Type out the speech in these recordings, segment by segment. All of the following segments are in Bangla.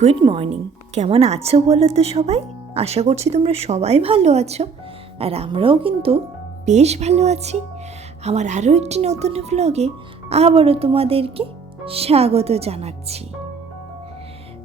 গুড মর্নিং কেমন আছো বলো তো সবাই? আশা করছি তোমরা সবাই ভালো আছো। আর আমরাও কিন্তু বেশ ভালো আছি। আমার আরও একটি নতুন ব্লগে আবারও তোমাদেরকে স্বাগত জানাচ্ছি।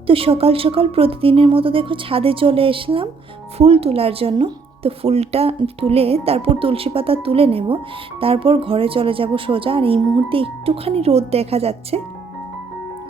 তো সকাল সকাল প্রতিদিনের মতো দেখো ছাদে চলে এসলাম ফুল তোলার জন্য। তো ফুলটা তুলে তারপর তুলসী পাতা তুলে নেব। তারপর ঘরে চলে যাব সোজা। আর এই মুহূর্তে একটুখানি রোদ দেখা যাচ্ছে।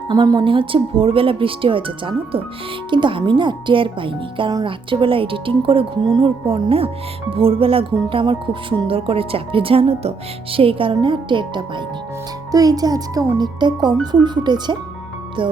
আমার মনে হচ্ছে ভোরবেলা বৃষ্টি হয়েছে, জানো তো? কিন্তু আমি না টের পাইনি, কারণ রাত্রেবেলা এডিটিং করে ঘুমানোর পর না ভোরবেলা ঘুমটা আমার খুব সুন্দর করে চাপে, জানো তো? সেই কারণে আর টেরটা পাইনি। তো এই যে আজকে অনেকটাই কম ফুল ফুটেছে তো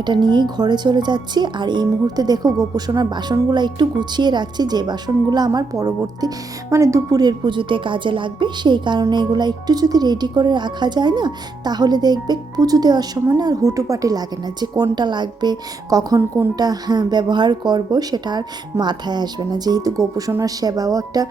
এটা নিয়েই ঘরে চলে যাচ্ছি। আর এই মুহূর্তে দেখো গোপোষণার বাসনগুলো একটু গুছিয়ে রাখছি। যে বাসনগুলো আমার পরবর্তী মানে দুপুরের পুজোতে কাজে লাগবে সেই কারণে এগুলো একটু যদি রেডি করে রাখা যায় না তাহলে দেখবে পুজো দেওয়ার সময় না আর হুটোপাটি লাগে না। যে কোনটা লাগবে কখন কোনটা হ্যাঁ, ব্যবহার করব সেটা আর মাথায় আসবে না। যেহেতু গোপোষণার সেবাও একটা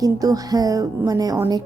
কিন্তু হ্যাঁ, মানে অনেক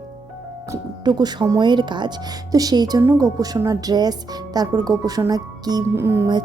টুকু সময়ের কাজ, তো সেই জন্য গোপোষণা ড্রেস, তারপর গোপোষণা কি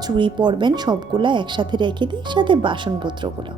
চুড়ি পরবেন, সবগুলো একসাথে রেখে দিই, সাথে বাসনপত্রগুলো।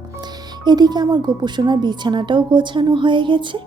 এদিকে আমার গোপোষণার বিছানাটাও গোছানো হয়ে গেছে।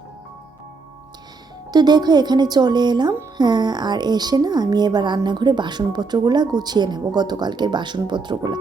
তো দেখো এখানে চলে এলাম। হ্যাঁ, আর এসে না আমি এবার রান্নাঘরে বাসনপত্রগুলো গুছিয়ে নেব গতকালকের বাসনপত্রগুলো।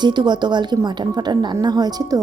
যেহেতু গতকালকে মাটন ফাটান রান্না হয়েছে তো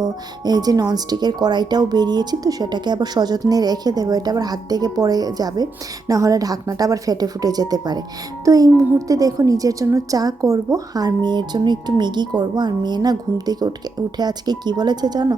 এই যে ননস্টিকের কড়াইটাও বেরিয়েছে তো সেটাকে আবার সযত্নে রেখে দেবো। এটা আবার হাত থেকে পড়ে যাবে না হলে ঢাকনাটা আবার ফেটে ফুটে যেতে পারে। তো এই মুহূর্তে দেখো নিজের জন্য চা করব আর মেয়ের জন্য একটু ম্যাগি করব। আর মেয়ে না ঘুম থেকে উঠে উঠে আজকে কি বলেছে জানো?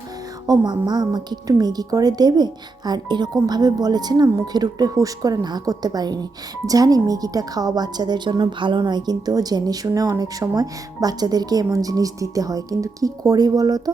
ও মাম্মা আমাকে একটু ম্যাগি করে দেবে? আর এরকমভাবে বলেছে না মুখের উপরে হুশ করে না করতে পারিনি। জানি ম্যাগিটা খাওয়া বাচ্চাদের জন্য ভালো নয়, কিন্তু জেনে শুনে অনেক সময় বাচ্চাদেরকে এমন জিনিস দিতে হয়। কিন্তু কি করি বলো তো?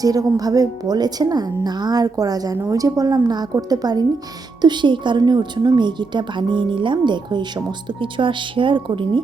যেরকমভাবে বলেছে না না আর করা যায় না। ওই যে বললাম, না করতে পারিনি। তো সেই কারণে ওর জন্য ম্যাগিটা বানিয়ে নিলাম। দেখো, এই সমস্ত কিছু আর শেয়ার করিনি।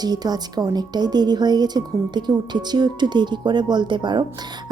যেহেতু আজকে অনেকটাই দেরি হয়ে গেছে, ঘুম থেকে উঠেছিও একটু দেরি করে বলতে পারো।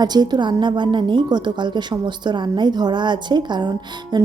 আর যেহেতু রান্না বান্না নেই, গতকালকে সমস্ত রান্নাই ধরা আছে, কারণ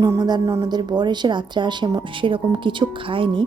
ননদার ননদের বর রাত্রে আর সেরকম কিছু খায়নি।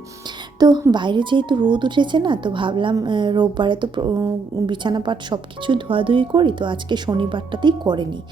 তো বাইরে যেহেতু রোদ উঠেছে না তো ভাবলাম রোববারে তো প্র- উম, বিছানা পাট সব কিছু ধোয়াধুয়ি করি তো আজকে শনিবারটাতেই করে নিই।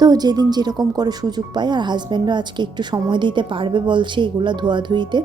তো যেদিন যেরকম করে সুযোগ পাই আর হাজব্যান্ডও আজকে একটু সময় দিতে পারবে বলছে এগুলো ধোয়াধুয়িতে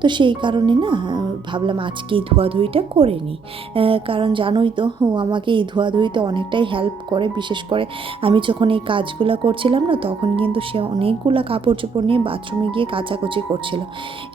তো সেই কারণে না ভাবলাম আজকে এই ধোয়াধুয়িটা করে নিই। কারণ জানোই তো ও আমাকে এই ধোয়াধুয়িতে অনেকটাই হেল্প করে বিশেষ করে আমি যখন এই কাজগুলো করছিলাম না তখন কিন্তু সে অনেকগুলো কাপড় চোপড় নিয়ে বাথরুমে গিয়ে কাচাকুচি করছিল।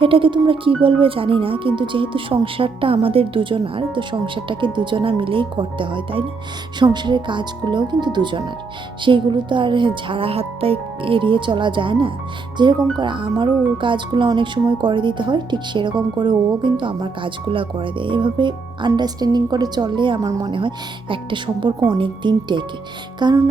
এটাকে তোমরা কি বলবে জানি না কিন্তু যেহেতু সংসারটা আমাদের দুজনার, তো সংসারটাকে দুজনা মিলেই করতে হয়, তাই না? সংসারের কাজগুলোও কিন্তু দুজনার। সেইগুলো তো আর ঝাড়া হাত পায়ে এড়িয়ে চলা যায় না। যেরকম করে আমারও ওর কাজগুলো অনেক সময় করে দিতে হয়, ঠিক সেরকম করে ও কিন্তু আমার কাজগুলো করে দেয়। এভাবে আন্ডারস্ট্যান্ডিং করে চললে আমার মনে হয় একটা সম্পর্ক অনেক দিন টেকে। কারণ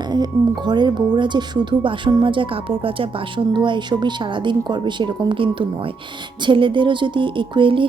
ঘরের বউরা যে শুধু বাসন মাজা, কাপড় কাচা, বাসন ধোয়া, এসবই সারাদিন করবে সেরকম কিন্তু নয়। ছেলেদেরও যদি ইকুয়ালি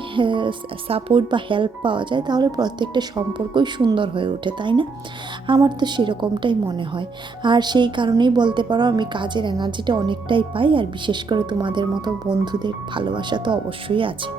সাপোর্ট বা হেল্প পাওয়া যায়, তাহলে প্রত্যেকটা সম্পর্কই সুন্দর হয়ে ওঠে, তাই না? আমার তো সেরকমটাই মনে হয়। আর সেই কারণেই বলতে পারো, আমি কাজের এনার্জিটা অনেকটাই পাই, আর বিশেষ করে তোমাদের মতো বন্ধুদের ভালোবাসা তো অবশ্যই আছে।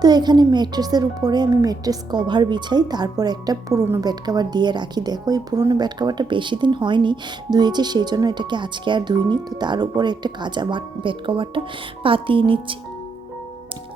তো এখানে ম্যাট্রেসের উপরে আমি ম্যাট্রেস কভার বিছাই, তারপর একটা পুরনো বেড কভার দিয়ে রাখি। দেখো, এই পুরনো বেড কভারটা বেশি দিন হয়নি, ধুয়েছে, সেই জন্য এটাকে আজকে আর ধুইনি। তো তার উপরে একটা কাঁচা বেড কভারটা পাতিয়ে নিচ্ছি।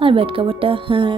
আর বেড কভারটা হ্যাঁ,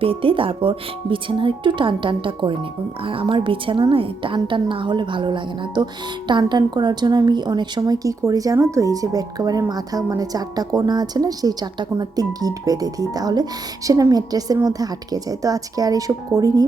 পেতে তারপর বিছানা একটু টান টানটা করে নেব। আর আমার বিছানা না টান টান না হলে ভালো লাগে না। তো টান টান করার জন্য আমি অনেক সময় কি করি জানো তো? এই যে বেড কভারের মাথা মানে চারটা কোনা আছে না সেই চারটা কোনাতে গিট বেঁধে দিই। তাহলে সেটা ম্যাট্রেসের মধ্যে আটকে যায়। তো আজকে আর এসব করিনি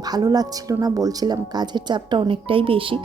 ভালো লাগছিল না বলছিলাম কাজের চাপটা অনেকটাই বেশি।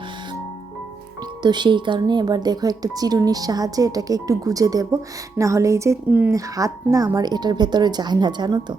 তো সেই কারণে এবার দেখো একটা চিরুনির সাহায্যে এটাকে একটু গুজে দেব। না হলে এই যে হাত না আমার এটার ভেতরে যায় না, জানো তো?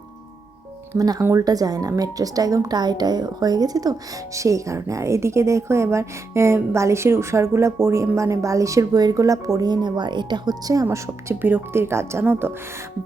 মানে আঙুলটা যায় না, ম্যাট্রেসটা একদম টাই টাই হয়ে গেছে তো, সেই কারণে। আর এদিকে দেখো এবার বালিশের উষারগুলো পরিয়ে মানে বালিশের বইয়েরগুলো পরিয়ে নেবার এটা হচ্ছে আমার সবচেয়ে বিরক্তির কাজ, জানো তো।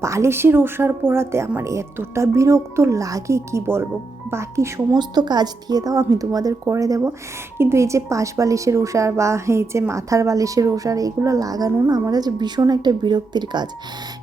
বালিশের উষার পরাতে আমার এতটা বিরক্ত লাগে, কি বলব? বাকি সমস্ত কাজ দিয়ে দাও, আমি তোমাদের করে দেব। কিন্তু এই যে পাশ বালিশের উষার বা এই যে মাথার বালিশের উষার এগুলো লাগানো না আমার কাছে ভীষণ একটা বিরক্তির কাজ।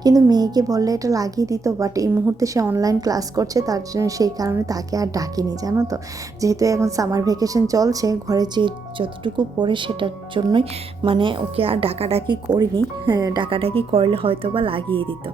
কিন্তু মেয়েকে বললে এটা লাগিয়ে দিত বাট এই মুহূর্তে সে অনলাইন ক্লাস করছে করছে তার জন্য সেই কারণে তাকে আর ডাকিনি জানো তো? যেহেতু এখন সামার ভ্যাকেশন চলছে ঘরে যে যতটুকু পড়ে সেটার জন্যই মানে ওকে আর ডাকাডাকি করিনি হ্যাঁ, ডাকাডাকি করলে হয়তো বা লাগিয়ে দিত।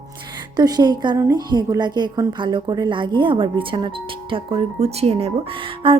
তো সেই কারণে এগুলাকে এখন ভালো করে লাগিয়ে আবার বিছানাটা ঠিকঠাক করে গুছিয়ে নেব। আর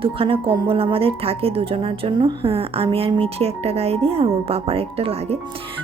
দুখানা কম্বল আমাদের থাকে দুজনার জন্য হ্যাঁ, আমি আর মিঠি একটা গায়ে দিই আর ওর পাপার একটা লাগে।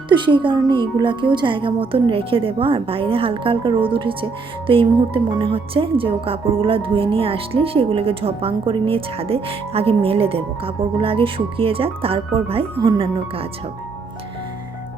তো সেই কারণে এগুলাকেও জায়গা মতন রেখে দেবো আর বাইরে হালকা হালকা রোদ উঠেছে তো এই মুহূর্তে মনে হচ্ছে যে ও কাপড়গুলো ধুয়ে নিয়ে আসলে, সেগুলোকে ঝপাং করে নিয়ে ছাদে আগে মেলে দেবো। কাপড়গুলো আগে শুকিয়ে যাক, তারপর ভাই অন্যান্য কাজ হবে।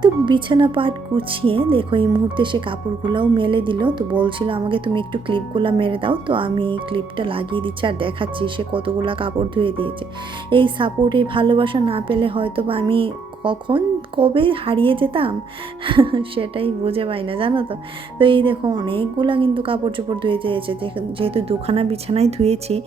তো বিছানা পাট গুছিয়ে দেখো এই মুহূর্তে সে কাপড়গুলোও মেলে দিল। তো বলছিল আমাকে, তুমি একটু ক্লিপগুলো মেরে দাও। তো আমি এই ক্লিপটা লাগিয়ে দিচ্ছি আর দেখাচ্ছি সে কতগুলো কাপড় ধুয়ে দিয়েছে। এই সাপোর্ট এই ভালোবাসা না পেলে হয়তো বা আমি কখন কবে হারিয়ে যেতাম? সেটাই বুঝে পাই না, জানো তো? তো এই দেখো, অনেকগুলা কিন্তু কাপড় চোপড় ধুয়ে দিয়েছে যেহেতু- দুখানা বিছানায় ধুয়েছি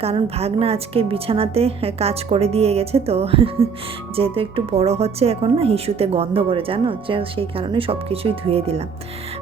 কারণ ভাগনা আজকে বিছানাতে কাজ করে দিয়ে গেছে তো। যেহেতু একটু বড় হচ্ছে এখন না, হিসুতে গন্ধ করে, জানো? সেই কারণে সব কিছুই ধুয়ে দিলাম।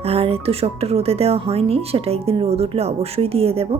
আর শখটা রোদে দেওয়া হয়নি, সেটা একদিন রোদ উঠলে অবশ্যই দিয়ে দেব।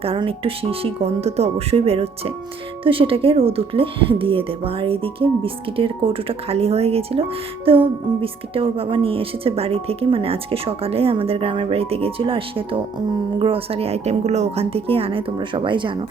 কারণ একটু শিশি গন্ধ তো অবশ্যই বেরোচ্ছে। তো সেটাকে রোদ উঠলে দিয়ে দেবো। আর এদিকে বিস্কিটের কৌটোটা খালি হয়ে গেছিল। তো বিস্কিটটা ওর বাবা নিয়ে এসেছে বাড়ি থেকে। মানে আজকে সকালে আমাদের গ্রামের বাড়িতে গেছিল আর সে তো গ্রসারি আইটেমগুলো ওখান থেকেই আনে তোমরা সবাই জানো।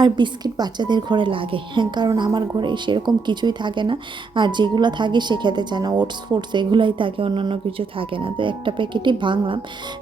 আর বিস্কিট বাচ্চাদের ঘরে লাগে হ্যাঁ, কারণ আমার ঘরে সেরকম কিছুই থাকে না। আর যেগুলো থাকে সে খেতে চায় না। ওটস ফোটস এগুলাই থাকে অন্যান্য কিছু থাকে না। তো একটা প্যাকেটই ভাঙলাম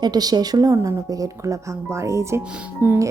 এটা শেষ হলে অন্যান্য প্যাকেটগুলো ভাঙবো। আর এই যে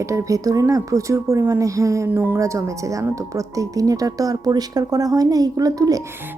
এটার ভেতরে না প্রচুর পরিমাণে হ্যাঁ নোংরা জমেছে জানো তো? প্রত্যেক দিন এটা তো আর পরিষ্কার করা হয় না এইগুলো তুলে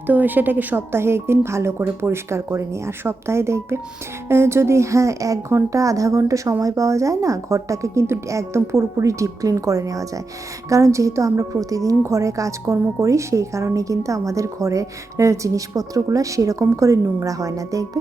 তো সেটাকে সপ্তাহে একদিন ভালো করে পরিষ্কার করে নিই আর সপ্তাহে দেখবে যদি হ্যাঁ এক ঘণ্টা, আধা ঘণ্টা সময় পাওয়া যায় না, ঘরটাকে কিন্তু একদম পুরোপুরি ডিপ ক্লিন করে নেওয়া যায়। কারণ যেহেতু আমরা প্রতিদিন ঘরে কাজকর্ম করি, সেই কারণে কিন্তু আমাদের ঘরের জিনিসপত্রগুলো সেরকম করে নোংরা হয় না, দেখবে?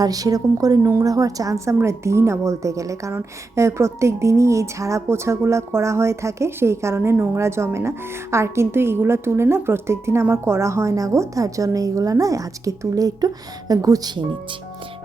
আর সেরকম করে নোংরা হওয়ার চান্স আমরা দিই না বলতে গেলে। কারণ প্রত্যেক দিনই এই ঝাড়া পোছাগুলো করা হয়ে থাকে, সেই কারণে নোংরা জমে না। আর কিন্তু এগুলো তুলে না, প্রত্যেক দিন আমার করা হয় না গো, তার জন্য এইগুলো না আজকে তুলে একটু গুছিয়ে নিচ্ছি।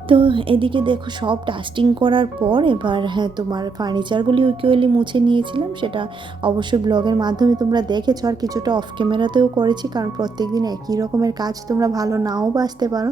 তো এদিকে দেখো সব ডাস্টিং করার পর এবার হ্যাঁ তোমার ফার্নিচারগুলি ইকুয়ালি মুছে নিয়েছিলাম, সেটা অবশ্যই ব্লগের মাধ্যমে তোমরা দেখেছ, আর কিছুটা অফ ক্যামেরাতেও করেছি, কারণ প্রত্যেক দিন একই রকমের কাজ তোমরা ভালো নাও বাসতে পারো।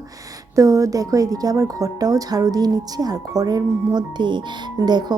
তো দেখো এদিকে আবার ঘরটাও ঝাড়ু দিয়ে নিচ্ছি, আর ঘরের মধ্যে দেখো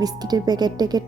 বিস্কিটের প্যাকেট ট্যাকেট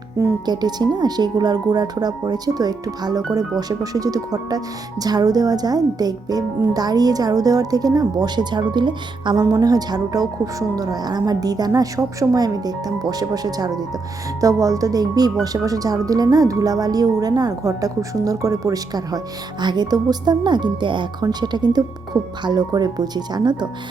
কেটেছি না সেইগুলোর গুঁড়া ঠোড়া পড়েছে, তো একটু ভালো করে বসে বসে যদি ঘরটা ঝাড়ু দেওয়া যায়, দেখবে দাঁড়িয়ে ঝাড়ু দেওয়ার থেকে না, বসে ঝাড়ু দিলে আমার মনে হয় ঝাড়ুটাও খুব সুন্দর হয়। আর আমার দিদা না, সব সময় আমি দেখতাম বসে বসে ঝাড়ু দিত। তো বলতো, দেখবি, বসে বসে ঝাড়ু দিলে না, ধুলাবালিও উড়ে না, আর ঘরটা খুব সুন্দর করে পরিষ্কার হয়। আগে তো বুঝতাম না, কিন্তু এখন সেটা কিন্তু খুব ভালো করে বুঝি, জানো তো।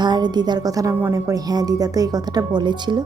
আর দিদার কথাটা মনে পড়ে। হ্যাঁ দিদা তো এই কথাটা বলেছিল।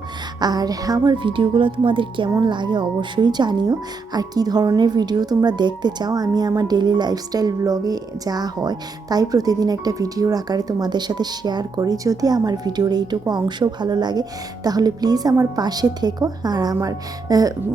আর আমার ভিডিওগুলো তোমাদের কেমন লাগে অবশ্যই জানিও। আর কি ধরনের ভিডিও তোমরা দেখতে চাও? আমি আমার ডেলি লাইফস্টাইল ব্লগে যা হয়, তাই প্রতিদিন একটা ভিডিওর আকারে তোমাদের সাথে শেয়ার করি। যদি আমার ভিডিওর এইটুকু অংশ ভালো লাগে, তাহলে প্লিজ আমার পাশে থেকো। আর আমার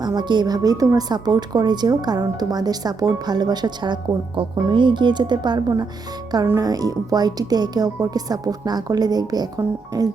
আমাকে এভাবেই তোমরা সাপোর্ট করে যেও। কারণ তোমাদের সাপোর্ট ভালোবাসা ছাড়া কখনোই এগিয়ে যেতে পারব না। কারণ উপায়টিতে একে অপরকে সাপোর্ট না করলে দেখবে এখন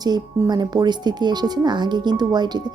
যে মানে পরিস্থিতি এসেছে না, আগে কিন্তু ওয়াইটিতে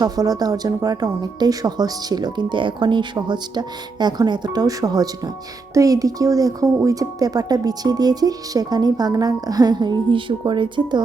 সফলতা অর্জন করাটা অনেকটাই সহজ ছিল। কিন্তু এখন এই সহজটা এখন এতটাও সহজ নয়। তো এদিকেও দেখো, ওই যে পেপারটা বিছিয়ে দিয়েছি, সেখানেই ভাগনা ইস্যু করেছে। তো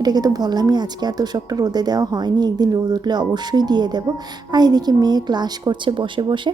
এটাকে তো বললামই, আজকে আর তোষকটা রোদে দেওয়া হয়নি। একদিন রোদ উঠলে অবশ্যই দিয়ে দেবো। আর এদিকে মেয়ে ক্লাস করছে বসে বসে।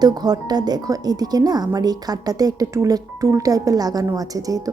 তো ঘরটা দেখো, এদিকে না, আমার এই খাটটাতে একটা টুলের টুল টাইপের লাগানো আছে। যেহেতু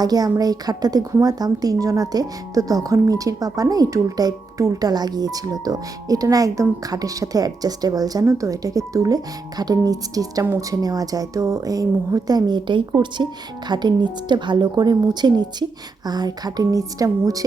আগে আমরা এই খাটটাতে ঘুমাতাম তিনজনাতে তো তখন মিঠির পাপা না এই টুল টাইপ টুলটা লাগিয়েছিল তো। এটা না একদম খাটের সাথে অ্যাডজাস্টেবল জানো তো? এটাকে তুলে খাটের নিচ টিচটা মুছে নেওয়া যায়। তো এই মুহূর্তে আমি এটাই করছি, খাটের নিচটা ভালো করে মুছে নিচ্ছি আর খাটের নিচটা মুছে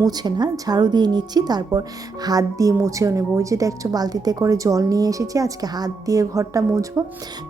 মুছে না, ঝাড়ু দিয়ে নিচ্ছি, তারপর হাত দিয়ে মুছেও নেব। ওই যে দেখছ, বালতিতে করে জল নিয়ে এসেছি, আজকে হাত দিয়ে ঘরটা মুছবো।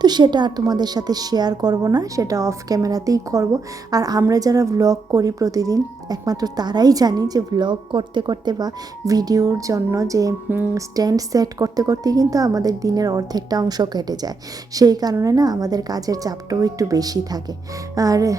তো সেটা আর তোমাদের সাথে শেয়ার করব না, সেটা অফ ক্যামেরাতেই করব। আর আমরা যারা ভ্লগ করি প্রতিদিন, একমাত্র তারাই জানি যে ভ্লগ করতে করতে বা ভিডিওর জন্য যে স্ট্যান্ড সেট করতে করতে কিন্তু আমাদের দিনের অর্ধেকটা অংশ কেটে যায়। সেই কারণে না আমাদের কাজের চাপটাও একটু বেশি থাকে। আর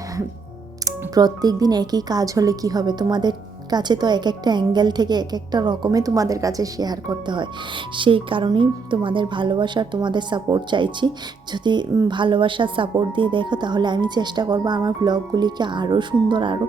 প্রত্যেক দিন একই কাজ হলে কি হবে? তোমাদের কাছে তো এক একটা অ্যাঙ্গেল থেকে এক একটা রকমে তোমাদের কাছে শেয়ার করতে হয়। সেই কারণেই তোমাদের ভালোবাসা, তোমাদের সাপোর্ট চাইছি। যদি ভালোবাসার সাপোর্ট দিয়ে দেখো, তাহলে আমি চেষ্টা করব আমার ব্লগগুলিকে আরও সুন্দর আরও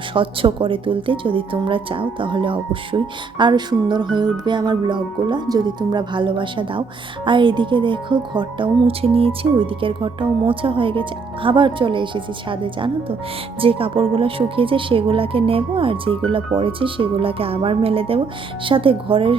স্বচ্ছ করে তুলতে। যদি তোমরা চাও, তাহলে অবশ্যই আরও সুন্দর হয়ে উঠবে আমার ব্লগগুলো যদি তোমরা ভালোবাসা দাও। আর এদিকে দেখো, ঘরটাও মুছে নিয়েছি। ওই দিকের ঘরটাও মোছা হয়ে গেছে। আবার চলে এসেছি ছাদে, জানো তো? যে কাপড়গুলো শুকিয়েছে, সেগুলাকে নেব। আর যেগুলো পড়েছে সেগুলোকে আবার মেলে দেব। সাথে ঘরের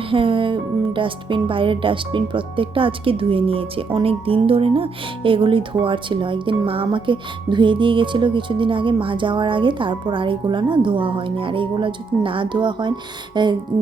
ডাস্টবিন বাইরের ডাস্টবিন প্রত্যেকটা আজকে ধুয়ে নিয়েছি। অনেক দিন ধরে না এগুলি ধোয়ার ছিল। একদিন মা আমাকে ধুয়ে দিয়ে গেছিল কিছুদিন আগে, মা যাওয়ার আগে, তারপর আর এগুলো না ধোয়া হয়নি। আর এগুলো যদি না ধোয়া হয়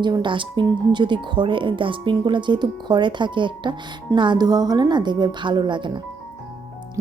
যেমন ডাস্টবিন যদি ঘরে ডাস্টবিনগুলো যেহেতু ঘরে থাকে একটা, না ধোয়া হলে না দেখবে ভালো লাগে না।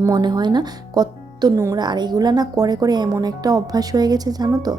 মনে হয় না কত নোংরা আর এগুলো না করে করে এমন একটা অভ্যাস হয়ে গেছে জানো তো?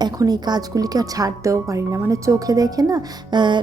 এখন এই কাজগুলিকে আর ছাড়তেও পারি না। মানে চোখে দেখে না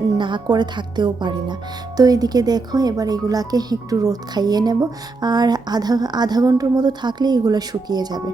না করে থাকতেও পারি না। তো এদিকে দেখো এবার এগুলাকে একটু রোদ খাইয়ে নেব। আর আধা আধা ঘণ্টার মতো থাকলে এগুলো শুকিয়ে যাবে।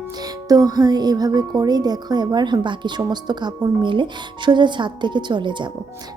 তো হ্যাঁ, এভাবে করেই দেখো এবার বাকি সমস্ত কাপড় মেলে সোজা ছাদ থেকে চলে যাব।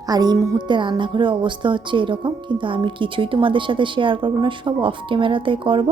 আর এই মুহূর্তে রান্নাঘরের অবস্থা হচ্ছে এরকম কিন্তু আমি কিছুই তোমাদের সাথে শেয়ার করব না সব অফ ক্যামেরাতে করব।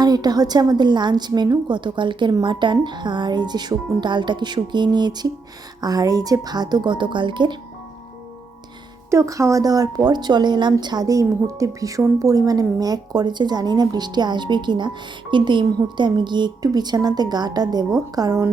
আর এটা হচ্ছে আমাদের লাঞ্চ মেনু গতকালকের মাটন আর এই যে ডালটাকে শুকিয়ে নিয়েছি, আর এই যে ভাতও গতকালকের। তো খাওয়া দাওয়ার পর চলে এলাম ছাদে, এই মুহূর্তে ভীষণ পরিমাণে ম্যাক করেছে, জানি না বৃষ্টি আসবে কি না, কিন্তু এই মুহূর্তে আমি গিয়ে একটু বিছানাতে গাটা দেব, কারণ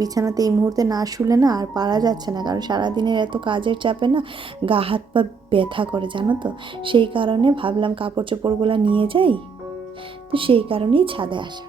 বিছানাতে এই মুহূর্তে না শুলে না আর পারা যাচ্ছে না, কারণ সারাদিনের এত কাজের চাপে না গা হাত পা ব্যথা করে, জানো তো? সেই কারণে ভাবলাম কাপড় চোপড়গুলো নিয়ে যাই তো সেই কারণেই ছাদে আসা।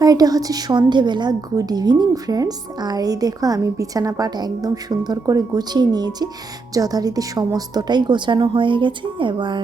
আর এটা হচ্ছে সন্ধেবেলা গুড ইভিনিং ফ্রেন্ডস আর এই দেখো, আমি বিছানা পাট একদম সুন্দর করে গুছিয়ে নিয়েছি। যথারীতি সমস্তটাই গোছানো হয়ে গেছে। এবার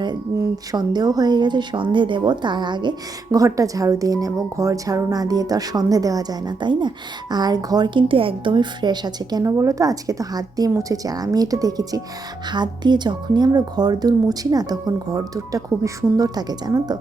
সন্ধেও হয়ে গেছে, সন্ধে দেব। তার আগে ঘরটা ঝাড়ু দিয়ে নেব। ঘর ঝাড়ু না দিয়ে তো আর সন্ধে দেওয়া যায় না, তাই না? আর ঘর কিন্তু একদমই ফ্রেশ আছে। কেন বলো তো? আজকে তো হাত দিয়ে মুছেছি। আর আমি এটা দেখেছি, হাত দিয়ে যখনই আমরা ঘর দূর মুছি না, তখন ঘর দূরটা খুবই সুন্দর থাকে, জানো তো?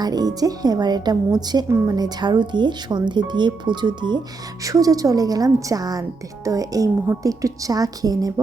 আর এই যে, এবার এটা মুছে মানে ঝাড়ু দিয়ে, সন্ধে দিয়ে, পুজো দিয়ে সোজা চলে গেলাম চা আনতে তো এই মুহূর্তে একটু চা খেয়ে নেব।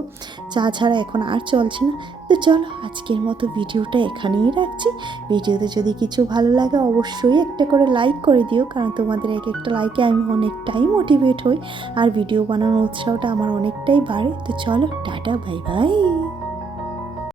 চা ছাড়া এখন আর চলছে না। তো চলো আজকের মতো ভিডিওটা এখানেই রাখছি। ভিডিওতে যদি কিছু ভালো লাগে অবশ্যই একটা করে লাইক করে দিও, কারণ তোমাদের এক একটা লাইকে আমি অনেকটাই মোটিভেট হই। আর ভিডিও বানানোর উৎসাহটা আমার অনেকটাই বাড়ে। তো চলো, টাটা বাই বাই